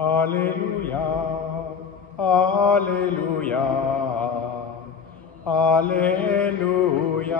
Alleluia, Alleluia, Alleluia,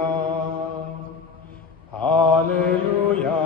Alleluia,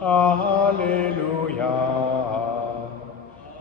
Alleluia,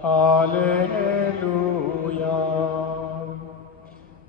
Alleluia.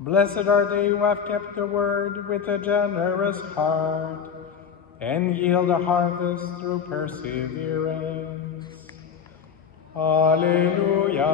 Blessed are they who have kept the word with a generous heart and yield a harvest through perseverance. Alleluia,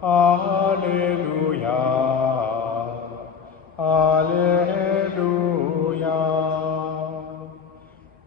Alleluia, Alleluia.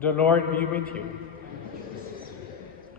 The Lord be with you.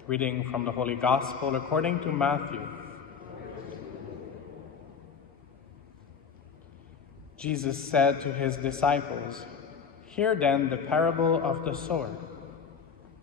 Reading from the Holy Gospel according to Matthew. Jesus said to his disciples, Hear then the parable of the sower.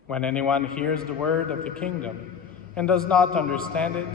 When anyone hears the word of the kingdom and does not understand it,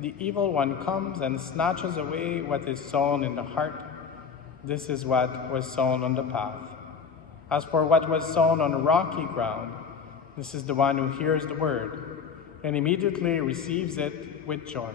the evil one comes and snatches away what is sown in the heart. This is what was sown on the path. As for what was sown on rocky ground, this is the one who hears the word and immediately receives it with joy.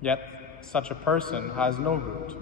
Yet such a person has no root,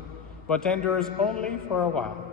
but endures only for a while.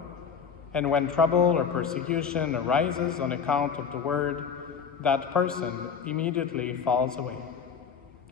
And when trouble or persecution arises on account of the word, that person immediately falls away.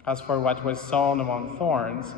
As for what was sown among thorns,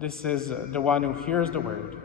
this is the one who hears the word,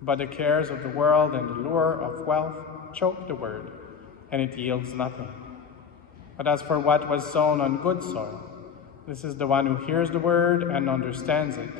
but the cares of the world and the lure of wealth choke the word, and it yields nothing. But as for what was sown on good soil, this is the one who hears the word and understands it,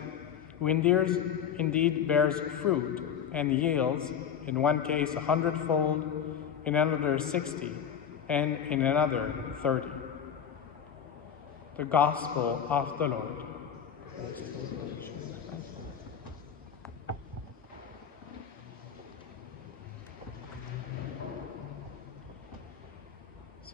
who indeed, indeed bears fruit and yields, in one case a hundredfold, in another sixty, and in another thirty. The Gospel of the Lord.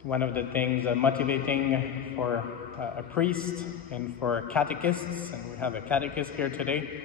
one of the things uh, motivating for uh, a priest and for catechists, and we have a catechist here today,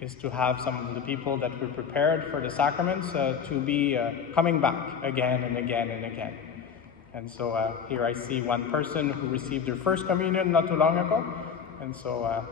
is to have some of the people that we prepared for the sacraments uh, to be uh, coming back again and again and again. And so uh, here I see one person who received their first communion not too long ago, and so uh,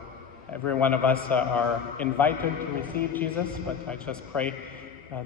every one of us are invited to receive Jesus, but I just pray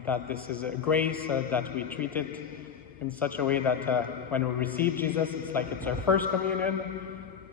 that this is a grace that we treat it in such a way that uh, when we receive Jesus, it's like it's our first communion,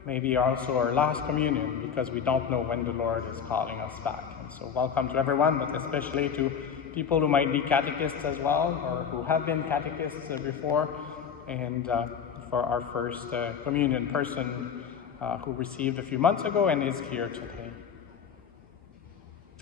maybe also our last communion, because we don't know when the Lord is calling us back. And so, welcome to everyone, but especially to people who might be catechists as well, or who have been catechists uh, before, and uh, for our first uh, communion person uh, who received a few months ago and is here today.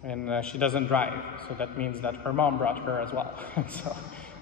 And uh, she doesn't drive, so that means that her mom brought her as well. so,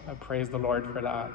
I praise the Lord for that.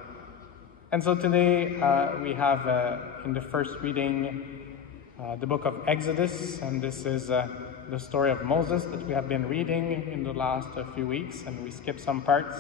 And so today uh, we have uh, in the first reading uh, the book of Exodus, and this is uh, the story of Moses that we have been reading in the last uh, few weeks, and we skip some parts.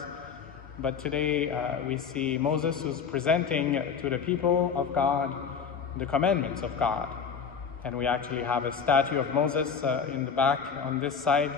But today uh, we see Moses who's presenting to the people of God the commandments of God. And we actually have a statue of Moses in the back on this side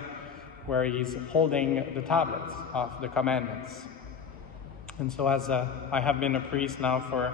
where he's holding the tablets of the commandments. And so, as uh, I have been a priest now for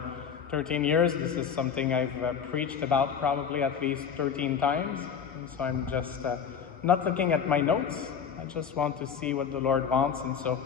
13 years, this is something I've uh, preached about probably at least 13 times. And so, I'm just uh, not looking at my notes. I just want to see what the Lord wants. And so,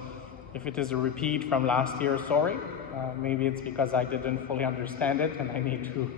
if it is a repeat from last year, sorry. Uh, maybe it's because I didn't fully understand it and I need to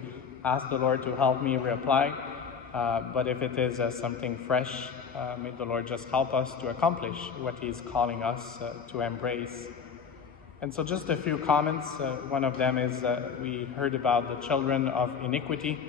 ask the Lord to help me reapply. Uh, but if it is uh, something fresh, may the Lord just help us to accomplish what He's calling us to embrace. And so, just a few comments. Uh, one of them is uh, we heard about the children of iniquity,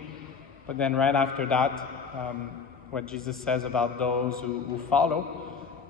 but then right after that, um, what Jesus says about those who, who follow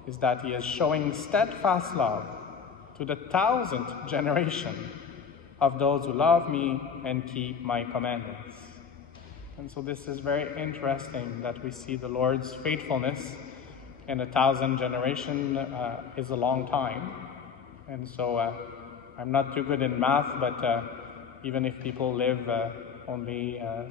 is that he is showing steadfast love to the thousandth generation of those who love me and keep my commandments. And so, this is very interesting that we see the Lord's faithfulness in a thousand generation uh, is a long time. And so uh, I'm not too good in math, but uh, even if people live uh, only uh,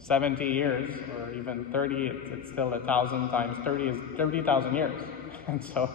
70 years or even 30, it's, it's still a thousand times 30 is 30,000 years. And so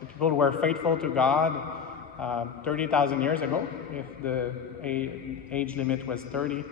the people were faithful to God uh, 30,000 years ago, if the age limit was 30,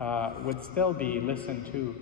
uh, would still be listened to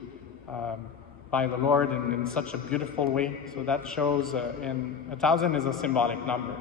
um, by the Lord in, in, such a beautiful way. So that shows, uh, in a thousand is a symbolic number,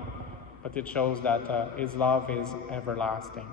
but it shows that uh, His love is everlasting.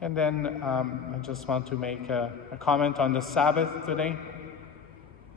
And then um, I just want to make a, a, comment on the Sabbath today.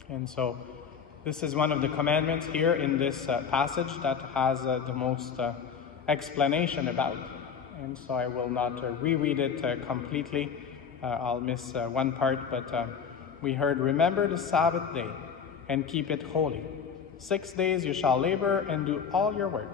And so this is one of the commandments here in this uh, passage that has uh, the most uh, explanation about. And so I will not uh, reread it completely. I'll miss one part, but we heard, Remember the Sabbath day and keep it holy. Six days you shall labor and do all your work,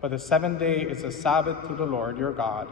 but the seventh day is a Sabbath to the Lord your God.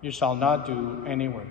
You shall not do any work.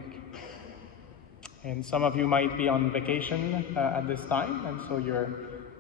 And some of you might be on vacation uh, at this time, and so you're,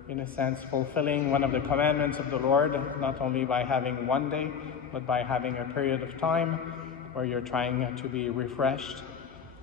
in a sense, fulfilling one of the commandments of the Lord, not only by having one day, but by having a period of time where you're trying to be refreshed,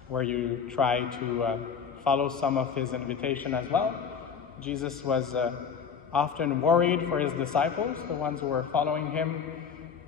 where you try to uh, follow some of his invitation as well. Jesus was uh, often worried for his disciples, the ones who were following him.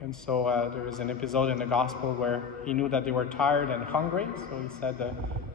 And so uh, there is an episode in the gospel where he knew that they were tired and hungry. So he said, uh,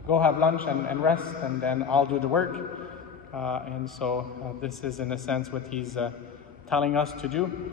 Go have lunch and, and, rest, and then I'll do the work. Uh, and so uh, this is, in a sense, what he's telling us to do.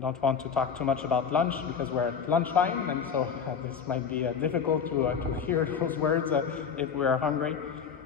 Don't want to talk too much about lunch because we're at lunchtime, and so this might be uh, difficult to, uh, to hear those words uh, if we are hungry.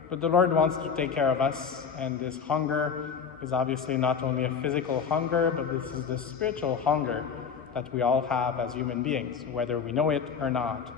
But the Lord wants to take care of us, and this hunger is obviously not only a physical hunger, but this is the spiritual hunger that we all have as human beings, whether we know it or not.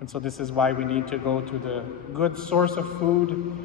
And so, this is why we need to go to the good source of food.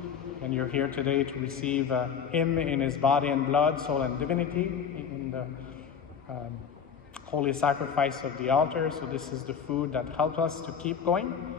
And you're here today to receive uh, Him in His body and blood, soul and divinity holy sacrifice of the altar. So, this is the food that helps us to keep going.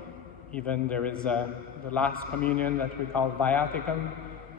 Even there is uh, the last communion that we call viaticum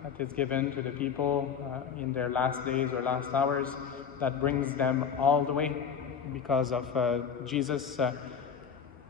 that is given to the people uh, in their last days or last hours that brings them all the way because of uh, Jesus uh,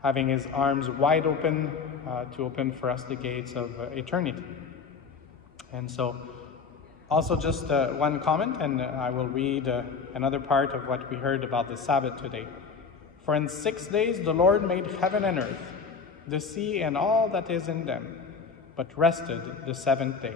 having his arms wide open uh, to open for us the gates of eternity. And so, also just one comment, and I will read another part of what we heard about the Sabbath today. For in six days the Lord made heaven and earth the sea and all that is in them, but rested the seventh day.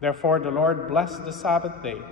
Therefore the Lord blessed the Sabbath day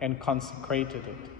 and consecrated it.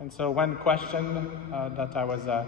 And so, one question uh, that I was uh,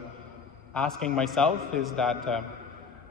asking myself is that uh,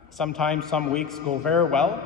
sometimes some weeks go very well,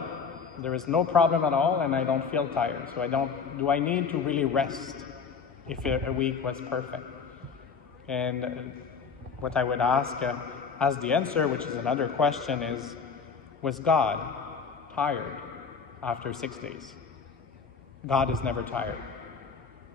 there is no problem at all, and I don't feel tired. So, I don't, do I need to really rest if a week was perfect? And what I would ask uh, as the answer, which is another question, is Was God tired after six days? God is never tired.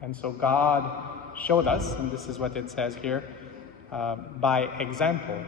And so God showed us, and this is what it says here, uh, by example,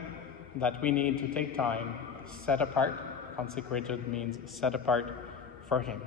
that we need to take time set apart. Consecrated means set apart for Him.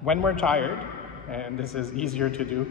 When we're tired, and this is easier to do,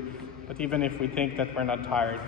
but even if we think that we're not tired,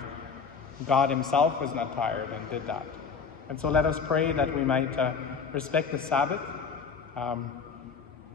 God Himself was not tired and did that. And so let us pray that we might uh, respect the Sabbath. Um,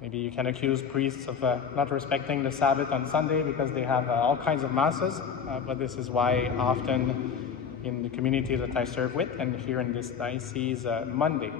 maybe you can accuse priests of uh, not respecting the Sabbath on Sunday because they have uh, all kinds of masses, uh, but this is why often in the community that I serve with and here in this diocese, uh, Monday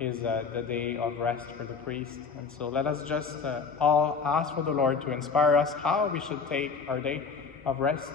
is uh, the day of rest for the priest. And so let us just all ask for the Lord to inspire us how we should take our day of rest,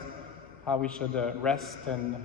how we should rest and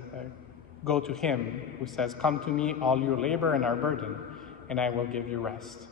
Go to him who says, Come to me, all your labor and our burden, and I will give you rest.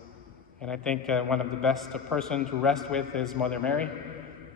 And I think uh, one of the best person to rest with is Mother Mary,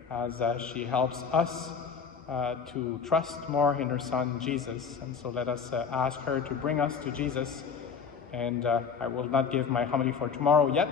as uh, she helps us uh, to trust more in her Son Jesus. And so let us uh, ask her to bring us to Jesus. And uh, I will not give my homily for tomorrow yet,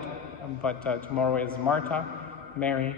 but uh, tomorrow is Martha, Mary,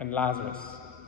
and Lazarus.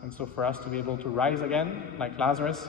And so for us to be able to rise again, like Lazarus,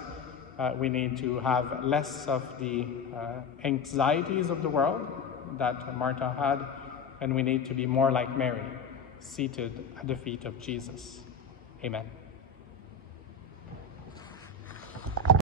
uh, we need to have less of the uh, anxieties of the world that Martha had, and we need to be more like Mary, seated at the feet of Jesus. Amen.